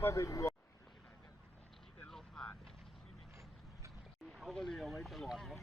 ค่อยไปรวมเป็นลมผ่านเขาก็เลยเอาไว้ตลอดเนาะ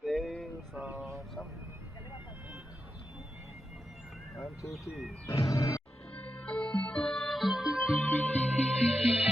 หนึ่งสองสาม One, two, three. หม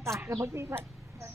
อันใส่แว่นตากับบางทีก็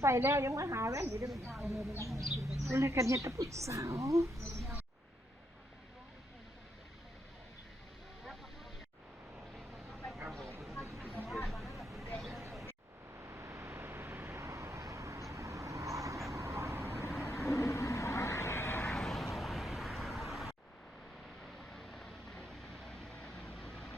ใส่แล้วยังมาหาแว่นอยู่ด้วยแล้วกันเฮ็ดแตะปุดสาว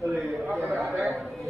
ก็เลยเอาไปแบบนี้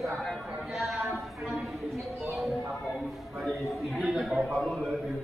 ครับผมพอดีสิ่งที่จะขอความร่วมมือคือ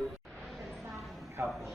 ครับผม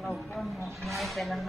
เราก็น้อยไปแล้ว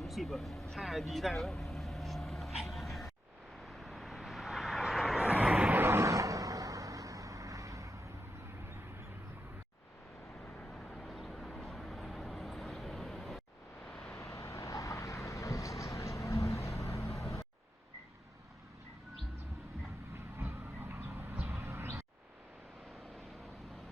รู้สึกแบบค่าดีได้แล้ว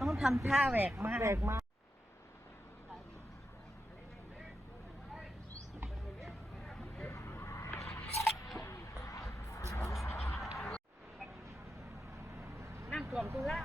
ต้องทำท่าแหวกมากแหวกมาก นั่งกล่อมตุล่า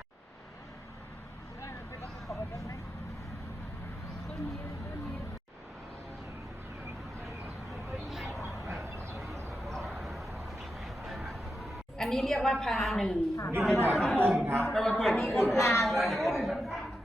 อันนี้เรียกว่าพาหนึ่งนี่คือความคุ้มครับแต่ว่าเพื่อนอันนี้คือพา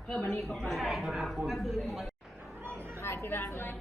เพิ่มอันนี้เข้าไปพาที่ร้านเลย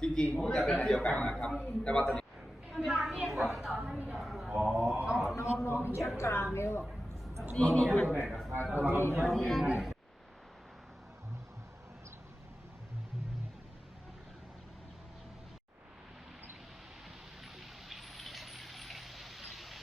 จริงๆผมอยากเป็นเดียวกันนะครับ แต่ว่าตอนนี้อ๋อน้องน้องเชือกกลางเนี่ยหรอนี่นี่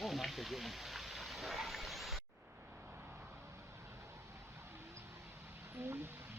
બહુ માથે જોયું Mm-hmm.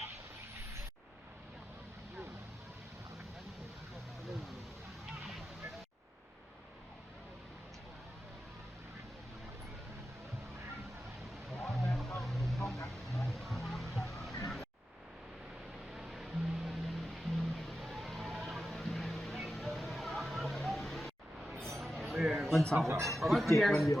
วันเสาร์สิบเจ็ดวันเดียว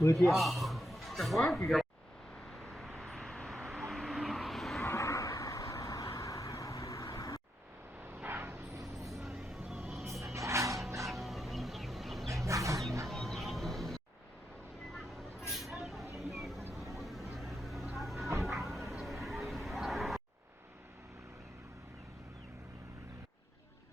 มื้อเที่ยงดี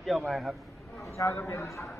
เที่ยวมาครับเช้าจะเป็น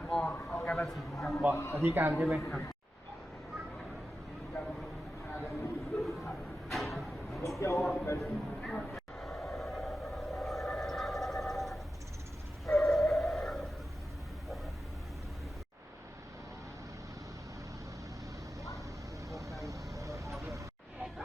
มอการสินครับบอกอธิการใช่ไหมครับ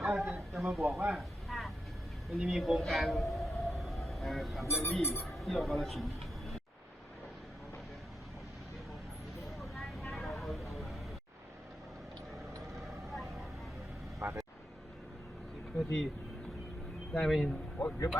ว่าจะจะมาบอกว่า มันจะมีโครงการเอ่อ ขับเรลลี่เที่ยวกาลสินธุ์เพื่อที่ได้ไหมโอ้เยอะไป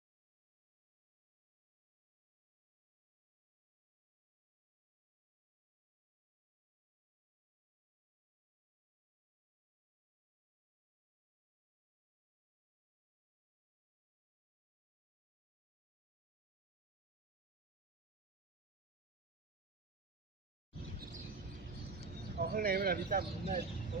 ข้างในเวลาพี่ตั้มได้โอ้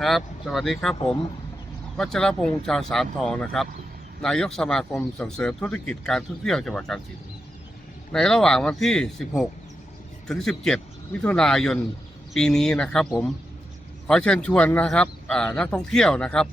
ครับ สวัสดีครับผม วัชรพงษ์ชาวสามทองนะครับ นายกสมาคมส่งเสริมธุรกิจการท่องเที่ยวจังหวัดกาฬสินธุ์ในระหว่างวันที่ 16 ถึง 17 มิถุนายนปีนี้นะครับผม ขอเชิญชวนนะครับนักท่องเที่ยวนะครับ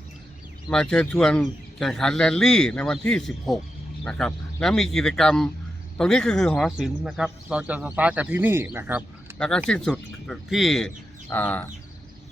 มาเชิญชวนแข่งขันแรลลี่ในวันที่ 16 นะครับ และมีกิจกรรม ตรงนี้ก็คือหอศิลป์นะครับ เราจะสตาร์ทกันที่นี่นะครับ แล้วก็สิ้นสุดที่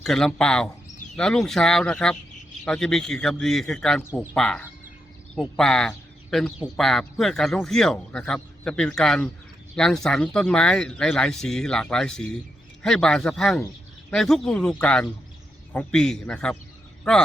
เกิดลำเปาวแล้วรุ่งเช้านะครับ เราจะมีกิจกรรมดีคือการปลูกป่า ปลูกป่าเป็นปลูกป่าเพื่อการท่องเที่ยวนะครับ จะเป็นการรังสรรค์ต้นไม้หลาย ๆ สีหลากหลายสี ให้บานสะพั่งในทุกฤดูกาลของปีนะครับ ก็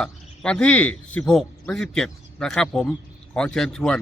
วันที่ 16และ17 นะครับผมขอเชิญชวน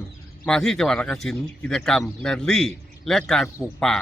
มาที่จังหวัดกาฬสินธุ์กิจกรรมแรลลี่ และการปลูกป่า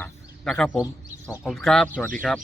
นะครับผมขอบคุณครับ สวัสดีครับ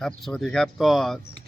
ครับ สวัสดีครับ ก็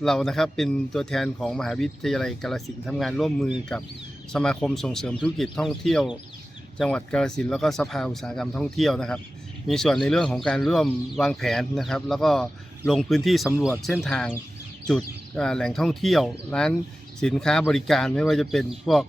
เรานะครับเป็นตัวแทนของมหาวิทยาลัยกาฬสินธุ์ทำงานร่วมมือกับสมาคมส่งเสริมธุรกิจท่องเที่ยว จังหวัดกาฬสินธุ์แล้วก็สภาอุตสาหกรรมท่องเที่ยวนะครับ มีส่วนในเรื่องของการร่วมวางแผนนะครับ แล้วก็ลงพื้นที่สำรวจเส้นทางจุดแหล่งท่องเที่ยวร้าน สินค้าบริการไม่ว่าจะเป็นพวก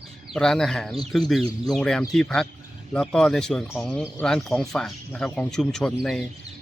ร้านอาหารเครื่องดื่ม โรงแรมที่พัก แล้วก็ในส่วนของร้านของฝากนะครับของชุมชนใน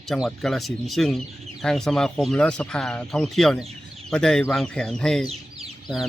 จังหวัดกาฬสินซึ่งทางสมาคมและสภาท่องเที่ยวเนี่ยก็ได้วางแผนให้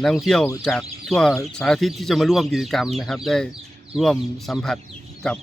นักท่องเที่ยวจากทั่วสารทิศที่จะมาร่วมกิจกรรมนะครับ ได้ร่วมสัมผัสกับ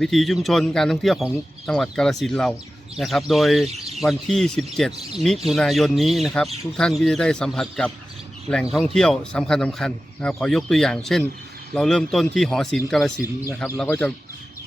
วิถีชุมชนการท่องเที่ยวของจังหวัดกาฬสินเรานะครับ โดยวันที่ 17 มิถุนายนนี้นะครับ ทุกท่านก็จะได้สัมผัสกับ แหล่งท่องเที่ยวสำคัญสำคัญนะครับขอยกตัวอย่าง เช่น เราเริ่มต้นที่หอศิลป์กาลสินนะครับเราก็จะ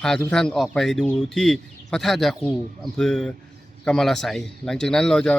พาทุกท่านออกไปดูที่พระธาตุยาคูอำเภอกำมะละไสยหลังจากนั้นเราจะ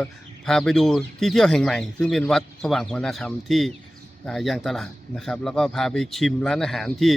พาไปดูที่เที่ยวแห่งใหม่ ซึ่งเป็นวัดสว่างหัวนาคำที่อ่ายางตลาดนะครับ แล้วก็พาไปชิมร้านอาหารที่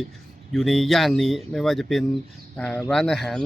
อยู่ในย่านนี้ไม่ว่าจะเป็นร้านอาหาร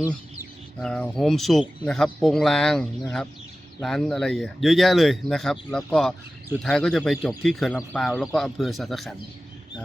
โฮมสุกนะครับโปงลางนะครับ ร้านอะไรเยอะแยะเลยนะครับ แล้วก็สุดท้ายก็จะไปจบที่เขื่อนลำปาว แล้วก็อำเภอสัตขัน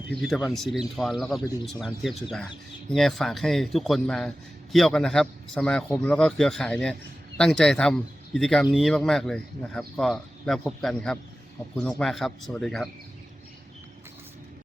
พิพิธภัณฑ์ศิรินทรแล้วก็ไปดูสะพานเทพสุดา ยังไงฝากให้ทุกคนมาเที่ยวกันนะครับ สมาคมแล้วก็เครือข่ายเนี่ยตั้งใจทำกิจกรรมนี้มาก ๆ เลยนะครับ ก็แล้วพบกันครับ ขอบคุณมากๆครับ สวัสดีครับ